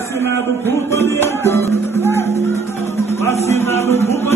Vacinado plutoniano. Vacinado culpa.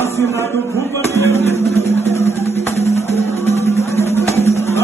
Assinado Cuba Negro.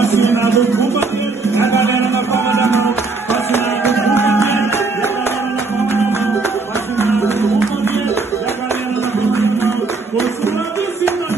Assinado Cuba Negro. A galera na palma da mão. Assinado Cuba Negro. E a galera na palma da mão. Assinado Cuba Negro. E a galera na palma da mão. Por sua visita.